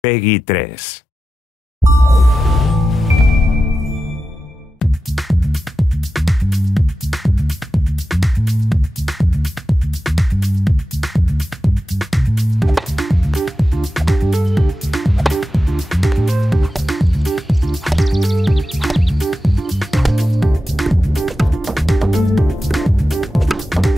Peggy 3.